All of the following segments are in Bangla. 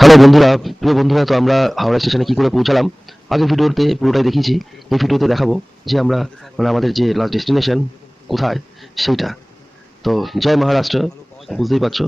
হ্যালো বন্ধুরা, প্রিয় বন্ধুরা, তো আমরা হাওড়া স্টেশনে কি করে পৌঁছালাম? আগের ভিডিওতে পুরোটাই দেখিয়েছি। এই ভিডিওতে দেখাবো যে আমরা মানে আমাদের যে লাস্ট ডেস্টিনেশন কোথায়, সেইটা। তো জয় মহারাষ্ট্র, বুঝতেই পারছ,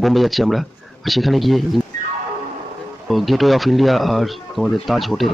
বোম্বে যাচ্ছি আমরা। আর সেখানে গিয়ে গেটওয়ে অফ ইন্ডিয়া আর তোমাদের তাজ হোটেল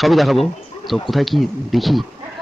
সবই দেখাবো। তো কোথায় কি দেখি,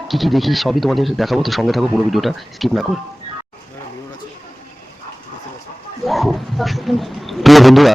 কি কি দেখি, সবই তোমাদের দেখাবো। তো সঙ্গে থাকো পুরো ভিডিওটা স্কিপ না করে। প্রিয় বন্ধুরা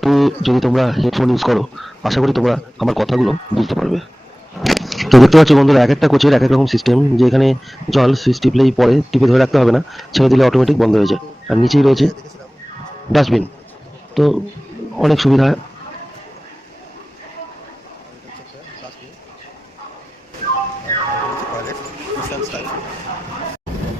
একটু যদি তোমরা হেডফোন ইউজ করো, আশা করি তোমরা আমার কথাগুলো বুঝতে পারবে। তো দেখতে পাচ্ছ বন্ধুরা, এক একটা কোচের এক এক রকম সিস্টেম যে এখানে জল, সুইচ টিপলেই পরে টিপে ধরে রাখতে হবে না, ছেড়ে দিলে অটোমেটিক বন্ধ হয়ে যায়। আর নিচেই রয়েছে ডাস্টবিন তো অনেক সুবিধা।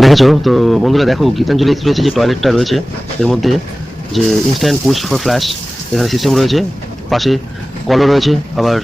দেখেছ? তো বন্ধুরা দেখো, গীতাঞ্জলি এক্সপ্রেসে যে টয়লেটটা রয়েছে, এর মধ্যে যে ইনস্ট্যান্ট পুশ ফর ফ্ল্যাশ এখানে সিস্টেম রয়েছে, পাশে কলও রয়েছে, আবার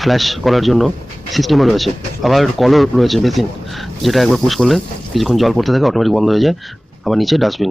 ফ্ল্যাশ করার জন্য সিস্টেমও রয়েছে, আবার কলও রয়েছে বেসিন যেটা একবার পুশ করলে কিছুক্ষণ জল পড়তে থাকে অটোমেটিক বন্ধ হয়ে যায়, আবার নিচে ডাস্টবিন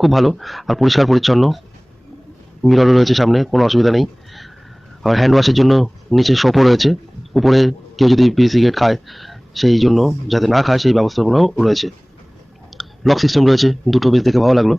খুব ভালো, আর পরিষ্কার পরিচ্ছন্ন মিররও রয়েছে সামনে, কোনো অসুবিধা নেই, আবার হ্যান্ড ওয়াশের জন্য নিচে সোপও রয়েছে, উপরে কেউ যদি বি সিগারেট খায় সেই জন্য যাতে না খায় সেই ব্যবস্থাগুলোও রয়েছে। লক সিস্টেম রয়েছে দুটো বেশ দেখে ভালো লাগল।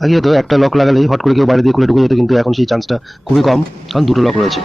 আগে হতো একটা লক লাগালেই হট করে কেউ বাইরে দিয়ে খুলে ঢুকে যেত কিন্তু এখন সেই চান্সটা খুবই কম কারণ দুটো লক রয়েছে।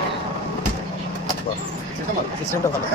সিস্টেমটা ভালো।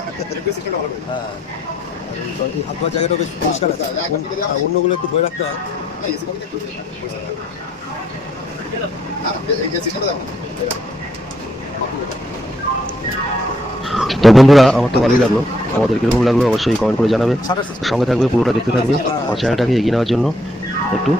হ্যাঁ। আর এই হাত ধোয়ার জায়গাটাও বেশ পরিষ্কার আছে। অন্যগুলো একটু ধরে রাখতে হয়। তো বন্ধুরা, আমার তো ভালোই লাগল। আমাদের কীরকম লাগল অবশ্যই কমেন্ট করে জানাবে। সঙ্গে থাকবে, পুরোটা দেখতে থাকবে। আমার চ্যানেলটাকে এগিয়ে নেওয়ার জন্য একটু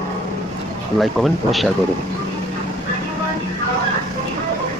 লাইক কমেন্ট এবং শেয়ার করে দেবে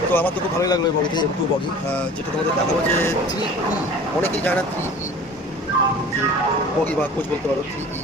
তো আমার তো খুব ভালোই লাগল বগিতে একটু বগি। যেটা তোমাদের দেখাবো যে থ্রি ই অনেকেই জানে থ্রি ই যে বগি বা কোচ বলতে পারো three E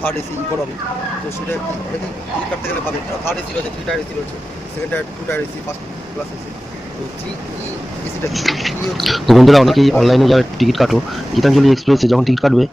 third AC economy তো সেটা অনেকেই কাটতে গেলে ভাবে থার্ড এসি রয়েছে থ্রি টায়ার এসি রয়েছে second tier two tier AC first class AC তো বন্ধুরা, অনেকেই অনলাইনে যারা টিকিট কাটো। গীতাঞ্জলি এক্সপ্রেসে যখন টিকিট কাটবে,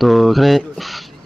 তো এখানে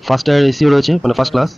ফার্স্ট টায়ার এসিও রয়েছে মানে ফার্স্ট ক্লাস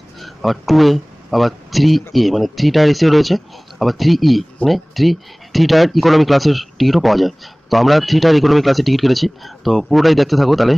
আবার টু এ আবার থ্রি এ মানে থ্রি টায়ার এসিও রয়েছে, আবার থ্রি ই মানে থ্রি থ্রি টায়ার ইকোনমি ক্লাসের টিকিটও পাওয়া যায়। তো আমরা থ্রি টায়ার ইকোনমি ক্লাসের টিকিট কেটেছি, তো পুরোটাই দেখতে থাকো, তাহলে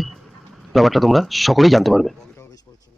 ব্যাপারটা তোমরা সকলেই জানতে পারবে বগিটাও বেশ পরিচ্ছন্ন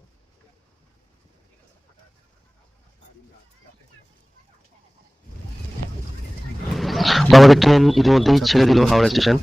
তো আমাদের ট্রেন ইতিমধ্যেই ছেড়ে দিল হাওড়া স্টেশন।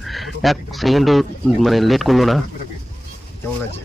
এক সেকেন্ডও মানে লেট করল না। কেমন লাগছে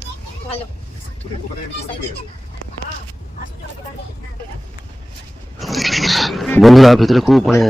বন্ধুরা, ভেতরে খুব মানে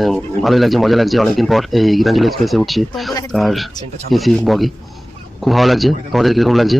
ভালোই লাগছে, মজা লাগছে। অনেকদিন পর এই গীতাঞ্জলি এক্সপ্রেসে উঠছি। আর এসি বগি। খুব ভালো লাগছে। তোমাদের কীরকম লাগছে?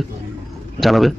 জানাবে।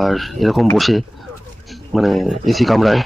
আর এরকম বসে মানে এসি কামরায়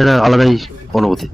এটা আলাদাই অনুভূতি।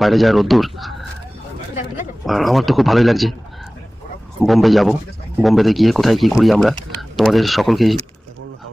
বাইরে যায় রোদ্দুর। আর আমার তো খুব ভালোই লাগছে। বোম্বে যাব। বোম্বেতে গিয়ে কোথায় কি ঘুরি আমরা, তোমাদের সকলকেই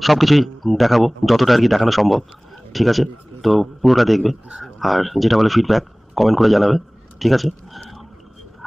সব কিছুই দেখাবো, যতটা আর কি দেখানো সম্ভব, ঠিক আছে? তো পুরোটা দেখবে। আর যেটা বলে ফিডব্যাক কমেন্ট করে জানাবে, ঠিক আছে?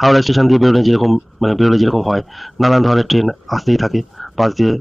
হাওড়া স্টেশন দিয়ে বেরোলে যেরকম মানে বেরোলে যেরকম হয়, নানান ধরনের ট্রেন আসতেই থাকে পাশ দিয়ে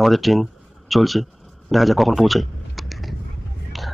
আমাদের ট্রেন চলছে, দেখা যাক কখন পৌঁছায়।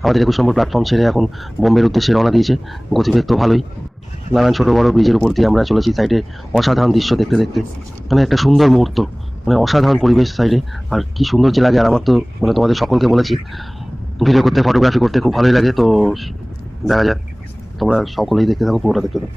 আমাদের একুশ নম্বর প্ল্যাটফর্ম ছেড়ে এখন বোম্বের উদ্দেশ্যে রওনা দিয়েছে। গতিবেগ তো ভালোই। নানান ছোটো বড় ব্রিজের উপর দিয়ে আমরা চলেছি সাইডে অসাধারণ দৃশ্য দেখতে দেখতে। মানে একটা সুন্দর মুহূর্ত মানে অসাধারণ পরিবেশ সাইডে আর কি সুন্দর যে লাগে, আর আমার তো মানে তোমাদের সকলকে বলেছি ভিডিও করতে ফটোগ্রাফি করতে খুব ভালোই লাগে। তো দেখা যাক, তোমরা সকলেই দেখতে থাকো, পুরোটা দেখতে থাকো।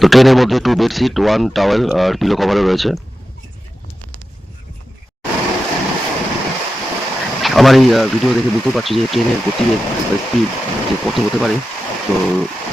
তো ট্রেনের মধ্যে টু বেডশিট ওয়ান টাওয়েল আর পিলো কভারও রয়েছে। আমার এই ভিডিও দেখে বুঝতে পারছি যে ট্রেনের গতিবেগ স্পিড যে কত হতে পারে। তো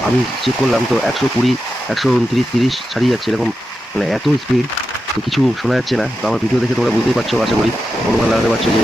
আমি চেক করলাম তো একশো কুড়ি, একশো উনত্রিশ, তিরিশ ছাড়িয়ে যাচ্ছে এরকম মানে এত স্পিড তো কিছু শোনা যাচ্ছে না। তো আমার ভিডিও দেখে তোমরা বুঝতেই পারছ, আশা করি অনুমান লাগাতে পারছ যে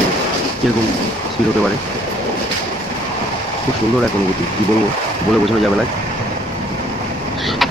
কীরকম স্পিড হতে পারে। খুব সুন্দর এক অনুভূতি কী বলব? বলে বোঝানো যাবে না।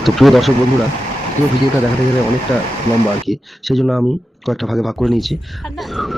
তো প্রিয় দর্শক বন্ধুরা পুরো ভিডিওটা দেখাতে গেলে অনেকটা লম্বা আর কি। সেই জন্য আমি কয়েকটা ভাগে ভাগ করে নিয়েছি।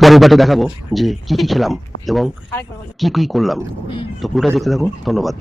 পরের পাটে দেখাবো যে কি কি খেলাম এবং কি কি করলাম। তো পুরোটা দেখতে থাকো। ধন্যবাদ।